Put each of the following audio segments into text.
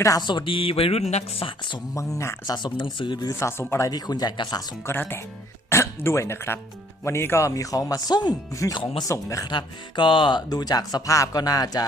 กระดาษสวัสดีวัยรุ่นนักสะสมมังงะสะสมหนังสือหรือสะสมอะไรที่คุณอยากจะสะสมก็แล้วแต่ ด้วยนะครับ วันนี้ก็มีของมาส่งมีของมาส่งนะครับ ก็ดูจากสภาพก็น่าจะ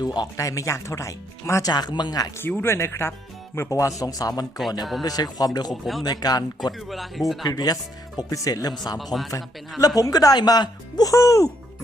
ดูออกได้ไม่ยากเท่าไหร่ มาจากมังงะคิ้วด้วยนะครับ เมื่อประวัติสองสามวันก่อนเนี่ยผมได้ใช้ความเร็วของผมในการกดบูพิเรียสปกพิเศษเล่มสามพร้อมแฟนแล้วผมก็ได้มาวู้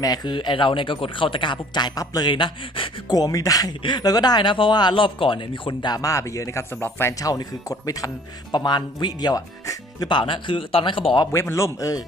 แม่คือไอเราเนี่ยก็กดเข้าตะกร้าปุ๊บจ่ายปั๊บเลยนะ กลัวไม่ได้ แล้วก็ได้นะ เพราะว่ารอบก่อนเนี่ยมีคนดราม่าไปเยอะนะครับสำหรับแฟนเช่านี่คือกดไม่ทันประมาณวิเดียวอะหรือเปล่านะ คือตอนนั้นเขาบอกว่าเว็บมันล่มเออ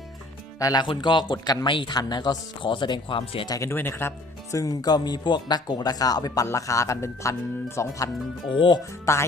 หลายๆคนก็กดกันไม่ทันนะก็ขอแสดงความเสียใจกันด้วยนะครับ ซึ่งก็มีพวกนักโกงราคาเอาไปปั่นราคากันเป็นพันสองพันโอ้ตาย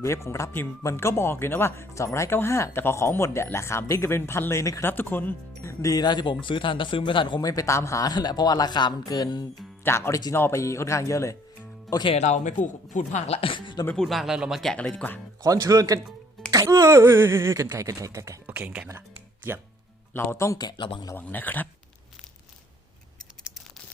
เว็บของรับพิมพ์มันก็บอกอยู่นะว่า295แต่พอของหมดเนี่ยราคามันเด้งกันเป็นพันเลยนะครับทุกคน ดีนะที่ผมซื้อทันถ้าซื้อไม่ทันคงไม่ไปตามหานั่นแหละเพราะว่าราคามันเกินจากออริจินอลไปค่อนข้างเยอะเลย โอเค เราไม่พูดพูดมากแล้วเราไม่พูดมากแล้วเรามาแกะกันเลยดีกว่าขอเชิญกันไก่เอ้ยกันไก่กันไก่กันไก่โอเคกันไก่มาละเยี่ยมเราต้องแกะระวังระวังนะครับ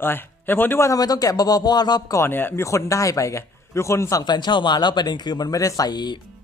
เอ้ยเหตุผลที่ว่าทำไมต้องแกะเบาๆเพราะว่ารอบก่อนเนี่ยมีคนได้ไปไงมีคนสั่งแฟนเช่ามาแล้วประเด็นคือมันไม่ได้ใส่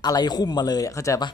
อะไรคุ้มมาเลยอะเข้าใจปะ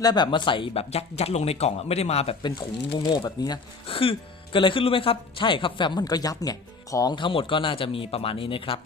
แล้วแบบมาใส่แบบยัดยัดลงในกล่องอะไม่ได้มาแบบเป็นถุงโง่ๆแบบนี้นะคือเกิดอะไรขึ้นรู้ไหมครับ ใช่ครับแฟมมันก็ยับไงของทั้งหมดก็น่าจะมีประมาณนี้นะครับ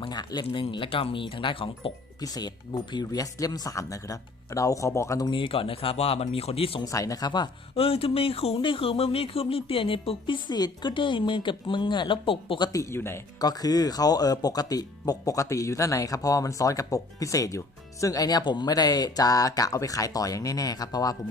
มังงะเล่มหนึ่งแล้วก็มีทางด้านของปกพิเศษบูพีเรียสเล่มสามนะครับ เราขอบอกกันตรงนี้ก่อนนะครับ ว่ามันมีคนที่สงสัยนะครับว่า เออทำไมของได้ของมันไม่คุ้มรีเปลี่ยนในปกพิเศษก็ได้เหมือนกับมึงอะแล้วปกปกติอยู่ไหน ก็คือเขาเออปกติปกปกติอยู่ด้านในครับเพราะว่ามันซ้อนกับปกพิเศษอยู่ ซึ่งไอเนี้ยผมไม่ได้จะกะเอาไปขายต่ออย่างแน่ๆครับเพราะว่าผม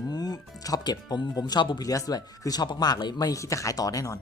ชอบเก็บผมผมชอบบูพิเลียสด้วยคือชอบมากๆเลยไม่คิดจะขายต่อแน่นอน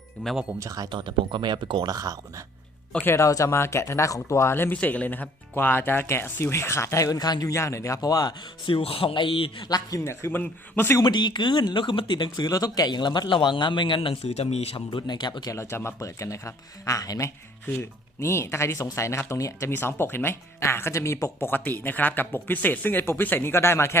ถึงแม้ว่าผมจะขายต่อแต่ผมก็ไม่เอาไปโกงราคาคุณนะ โอเคเราจะมาแกะทางด้านของตัวเล่มพิเศษกันเลยนะครับ กว่าจะแกะซิลให้ขาดได้ค่อนข้างยุ่งยากหน่อยนะครับ เพราะว่าซิลของไอ้ลักพิมเนี่ยคือมันมันซิลมาดีเกินแล้วคือมันติดหนังสือเราต้องแกะอย่างระมัดระวังนะไม่งั้นหนังสือจะมีชำรุดนะครับโอเคเราจะมาเปิดกันนะครับ อ่าเห็นไหมคือนี่ถ้าใครที่สงสัยนะครับตรงนี้จะมี 2 ปกเห็นไหมอ่าก็จะมีปกปกตินะครับกับปกพิเศษ ซึ่งไอ้ปกพิเศษนี้ก็ได้มาแค่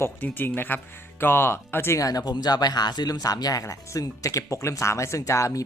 ปกจริง ๆ นะครับ ก็เอาจริงอะเดี๋ยวผมจะไปหาซื้อเล่มสามแยกแหละซึ่งจะเก็บปกเล่มสามไว้ซึ่งจะมี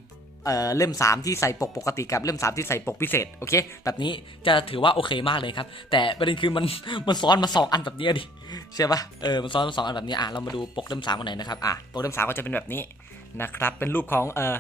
เล่ม 3 ที่ใส่ปกปกติกับเล่ม 3 ที่ใส่ปกพิเศษโอเค แบบนี้จะถือว่าโอเคมากเลยครับ แต่ประเด็นคือมันมันซ้อนมา 2 อันแบบนี้ดิใช่ปะเออมันซ้อนมาสองอันแบบนี้อะเรามาดูปกเล่ม3กันหน่อยนะครับอะปกเล่ม3ก็จะเป็นแบบนี้ นะครับ เป็นรูปของเออ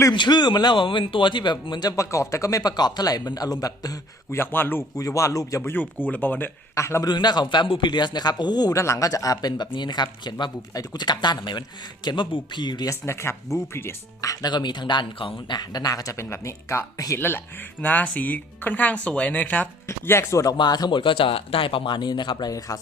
ลืมชื่อมันแล้วมันเป็นตัวที่แบบเหมือนจะประกอบแต่ก็ไม่ประกอบเท่าไหร่มันอารมณ์แบบเออกูอยากวาดรูปกูจะวาดรูปอย่ามายุบกูอะไรประมาณเนี้ยอะเรามาดูทางด้านของแฟมบูพิเลียสนะครับโอ้ด้านหลังก็จะอะเป็นแบบนี้นะครับเขียนว่าบูไอ้กูจะกลับด้านทำไมวะเขียนว่าบูพีเรียสนะครับบูพีเรียสอะแล้วก็มีทางด้านของอะด้านหน้าก็จะเป็นแบบนี้ก็เห็นแล้วแหละหนะสีค่อนข้างสวยนะครับแยกส่วนออกมาทั้งหมดก็จะได้ประมาณนี้นะครับราคา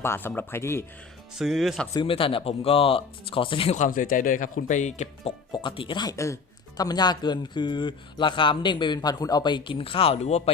295 บาทสำหรับใครที่ ซื้อสักซื้อไม่ทันเนี่ยผมก็ขอแสดงความเสียใจด้วยครับ คุณไปเก็บปกปกติก็ได้เออ ถ้ามันยากเกินคือราคามเด้งไปเป็นพันคุณเอาไปกินข้าว หรือว่าไป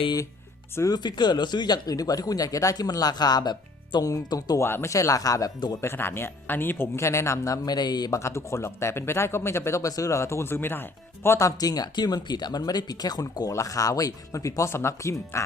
ซื้อฟิกเกอร์ หรือซื้ออย่างอื่นดีกว่าที่คุณอยากจะได้ที่มันราคาแบบ ตรงตรงตัวไม่ใช่ราคาแบบโดดไปขนาดเนี้ยอันนี้ผมแค่แนะนำนะไม่ได้บังคับทุกคนหรอกแต่เป็นไปได้ก็ไม่จำเป็นต้องไปซื้อหรอกถ้าคุณซื้อไม่ได้ เพราะตามจริงอะที่มันผิดอะมันไม่ได้ผิดแค่คนโกงราคาเว้ยมันผิดเพราะสำนักพิมพ์อะ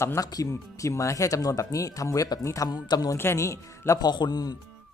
สำนักพิมพ์พิมพ์มาแค่จำนวนแบบนี้ทำเว็บแบบนี้ทำจำนวนแค่นี้ แล้วพอคน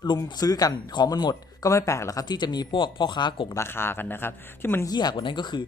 ลุมซื้อกันของมันหมด ก็ไม่แปลกหรอกครับ ที่จะมีพวกพ่อค้าโกงราคากันนะครับ ที่มันเหี้ยกว่านั้นก็คือ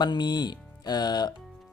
มันมีเอ่อ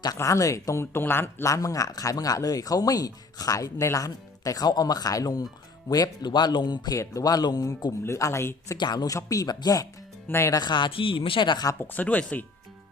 จากร้านเลยตรงตรงร้านร้านมังงะขายมังงะเลยเขาไม่ขายในร้าน แต่เขาเอามาขายลงเว็บหรือว่าลงเพจ หรือว่าลงกลุ่มหรืออะไรสักอย่างลงช้อปปีแบบแยก ในราคาที่ไม่ใช่ราคาปกซะด้วยสิ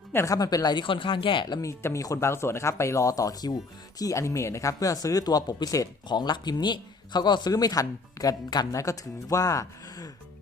เนี่ยนะครับมันเป็นอะไรที่ค่อนข้างแย่แล้วมีจะมีคนบางส่วนนะครับไปรอต่อคิวที่อนิเมะนะครับเพื่อซื้อตัวปกพิเศษของรักพิมพ์นี้เขาก็ซื้อไม่ทันกันกันนะก็ถือว่า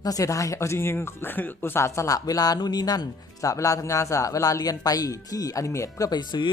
น่าเสียดายเอาจริงๆอุตส่าห์สละเวลานู่นนี่นั่นสละเวลาทำงานสละเวลาเรียนไปที่อนิเมตเพื่อไปซื้อ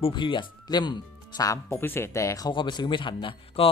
บูพีเรียสเล่ม 3ปกพิเศษแต่เขาก็ไปซื้อไม่ทันนะ ก็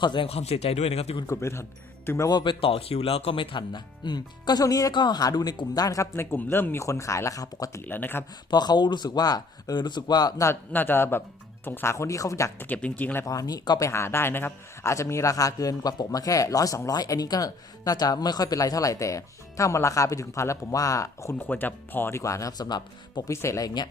ขอแสดงความเสียใจด้วยนะครับที่คุณกดไม่ทัน ถึงแม้ว่าไปต่อคิวแล้วก็ไม่ทันนะ อืม ก็ช่วงนี้ก็หาดูในกลุ่มได้นะครับ ในกลุ่มเริ่มมีคนขายราคาปกติแล้วนะครับพราะเขารู้สึกว่า เออ รู้สึกว่าน่าน่าจะแบบสงสารคนที่เขาอยากจะเก็บจริงๆอะไรประมาณนี้ก็ไปหาได้นะครับ อาจจะมีราคาเกินกว่าปกมาแค่ร้อยสองร้อยอันนี้ก็น่าจะไม่ค่อยเป็นไรเท่าไหร่แต่ ถ้ามันราคาไปถึงพันแล้วผมว่าคุณควรจะพอดีกว่านะครับสำหรับปกพิเศษอะไรอย่างเงี้ย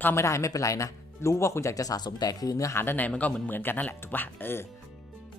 ถ้าไม่ได้ไม่เป็นไรนะ รู้ว่าคุณอยากจะสะสมแต่คือเนื้อหาด้านในมันก็เหมือนเหมือนๆกันนั่นแหละถูกป่ะเออ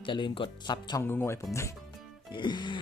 จะลืมกดซับช่องงงๆให้ผมด้วย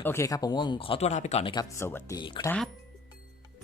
โอเคครับผมก็ขอตัวลาไปก่อนนะครับ สวัสดีครับ